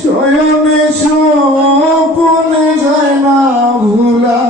শয়নে স্বপনে যায় না ভুলা।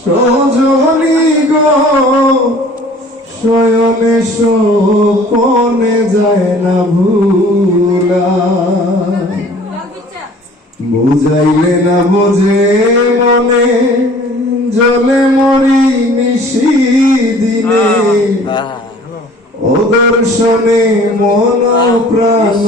সজনী গো শয়নে স্বপনে যায় না ভুলা। বুঝাইলে না বোঝে মনে, জলে মরি নিশি দিনে। দর্শনে মন প্রাণ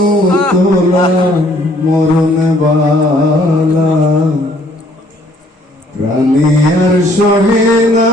তোলা মরণ বালা। প্রাণী আর সহে না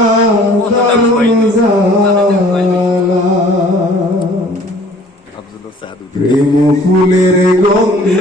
দারুণ জ্বালা। প্রেম ফুলের গন্ধে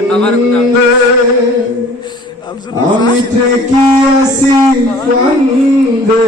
আমি থেকে আসি ফান্দে।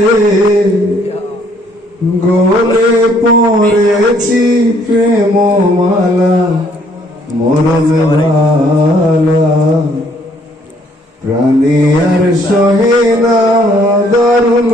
গলে পড়েছি প্রেম মালা মরণ ভালা প্রাণী আর সহে না দারুণ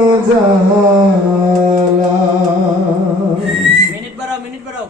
বাড়াও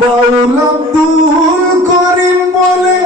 বাউল আব্দুল করিম বলে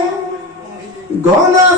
গলার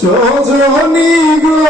সজনী গো,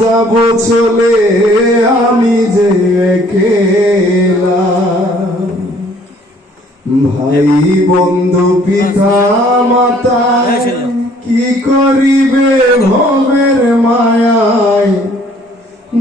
যাব চলে আমি যে খেলা ভাই বন্ধু পিতা মাতা, কি করিবে ভবের মায়ায়?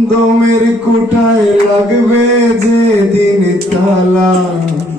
দমের কোঠায় লাগবে যে দিন তালা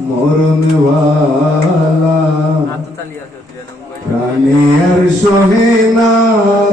মরণ প্রাণে আর সহে না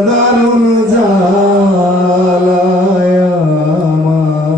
দারুণ জালায় আমার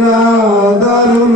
না দারুণ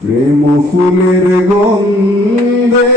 প্রেম ফুলের গন্ধে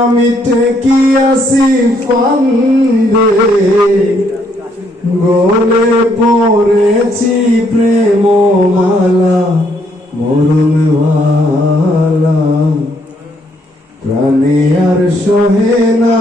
আমি টেকি আসি ফান্দে গলে পড়েছি প্রেম প্রাণে আর সহে না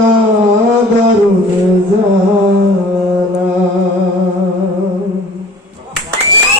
দারুণ যা